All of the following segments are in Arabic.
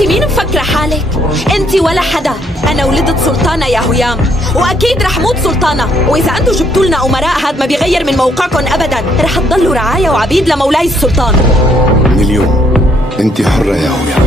انت مين مفكرة حالك؟ انت ولا حدا. أنا ولدت سلطانة يا هيام وأكيد رح موت سلطانة. وإذا أنتم جبتوا لنا أمراء هاد ما بيغير من موقعكم ابدا. رح تضلوا رعايا وعبيد لمولاي السلطان. من اليوم انت حرة يا هويا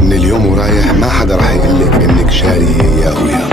من اليوم ورايح ما حدا رح يقول لك إنك شارية يا هويا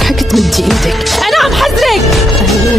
ضحكت مدي إيدك.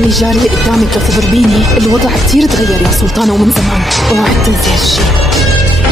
أنا لاني جارية قدامك لتضربيني الوضع كتير تغير يا سلطانة ومن زمان. اوعي تنسي هالشي.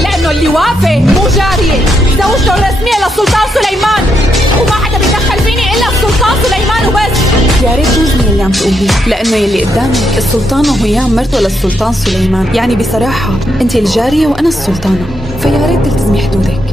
لأنه اللي وافي مو جارية. زوجته الرسمية للسلطان سليمان. وما حدا بيدخل فيني إلا السلطان سليمان وبس. يا ريت توزني اللي عم تقوليه. لأنه يلي قدامك السلطانة هيام مرته للسلطان سليمان. يعني بصراحة انت الجارية وأنا السلطانة. فيا ريت تلتزمي حدودك.